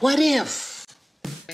What if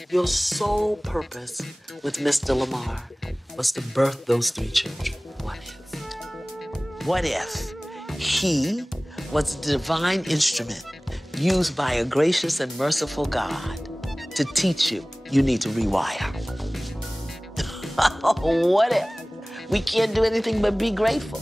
your sole purpose with Mr. Lamar was to birth those three children? What if? What if he was a divine instrument used by a gracious and merciful God to teach you you need to rewire? what if? We can't do anything but be grateful.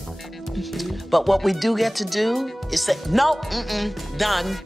But what we do get to do is say, no, mm-mm, done.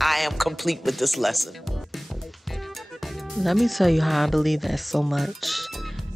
I am complete with this lesson. Let me tell you how I believe that so much.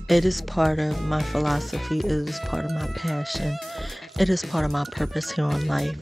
It is part of my philosophy, it is part of my passion, it is part of my purpose here on life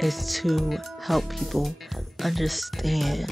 is to help people understand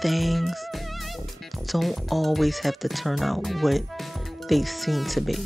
things don't always have to turn out what they seem to be.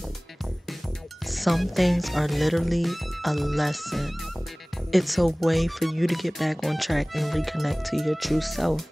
Some things are literally a lesson. It's a way for you to get back on track and reconnect to your true self.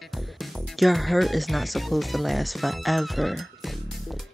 Your hurt is not supposed to last forever.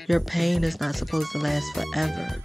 Your pain is not supposed to last forever.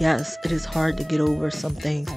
Yes, it is hard to get over some things.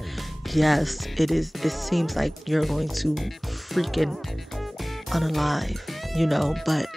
Yes, it is it seems like you're going to freaking unalive, you know, but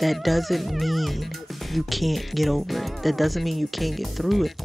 that doesn't mean you can't get over it. That doesn't mean you can't get through it.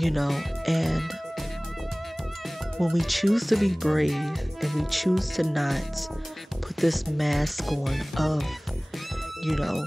You know, and when we choose to be brave and we choose to not put this mask on of, you know,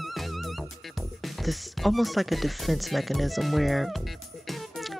this almost like a defense mechanism where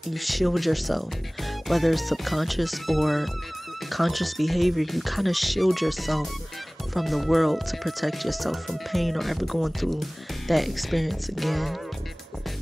you shield yourself, whether it's subconscious or conscious behavior, you kind of shield yourself from the world to protect yourself from pain or ever going through that experience again.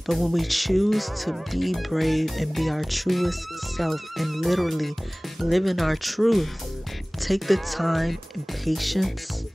But when we choose to be brave and be our truest self and literally live in our truth, take the time and patience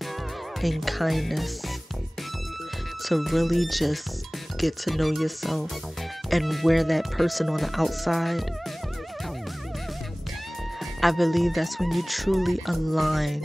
and kindness to really just get to know yourself and where that person on the outside. I believe that's when you truly align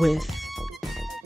with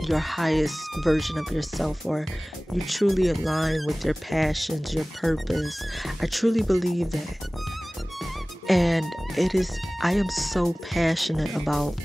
your highest version of yourself or you truly align with your passions, your purpose. I truly believe that. And it is, I am so passionate about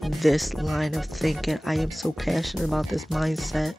this line of thinking. I am so passionate about this mindset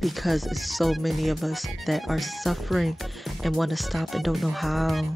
because it's so many of us that are suffering and want to stop and don't know how.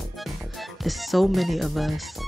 There's so many of us.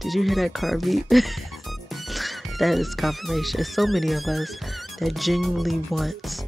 Did you hear that car beat? that is confirmation. There's so many of us that genuinely want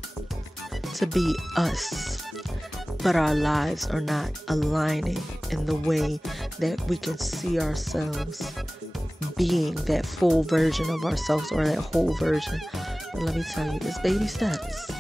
to be us, but our lives are not aligning in the way that we can see ourselves being that full version of ourselves or that whole version. But let me tell you, it's baby steps.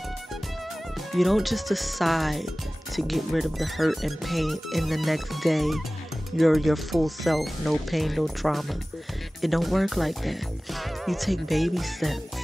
You don't just decide to get rid of the hurt and pain in the next day you're your full self, no pain, no trauma. It don't work like that. You take baby steps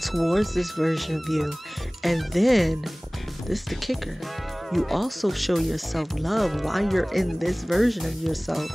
towards this version of you and then this is the kicker. You also show yourself love while you're in this version of yourself.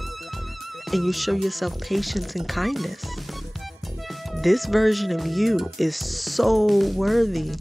And you show yourself patience and kindness. This version of you is so worthy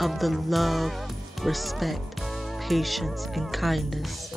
of the love, respect, patience, and kindness.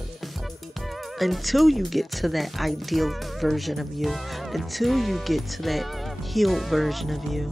Until you get to that ideal version of you, until you get to that healed version of you,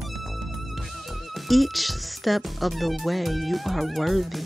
each step of the way you are worthy.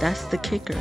That's the kicker.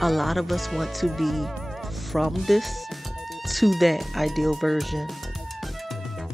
A lot of us want to be from this to that ideal version.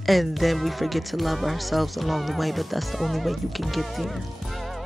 And then we forget to love ourselves along the way, but that's the only way you can get there.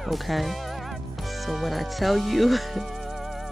Okay? So when I tell you,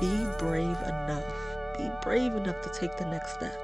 be brave enough. Be brave enough to take the next step.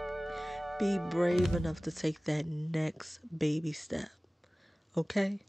Be brave enough to take that next baby step. Okay?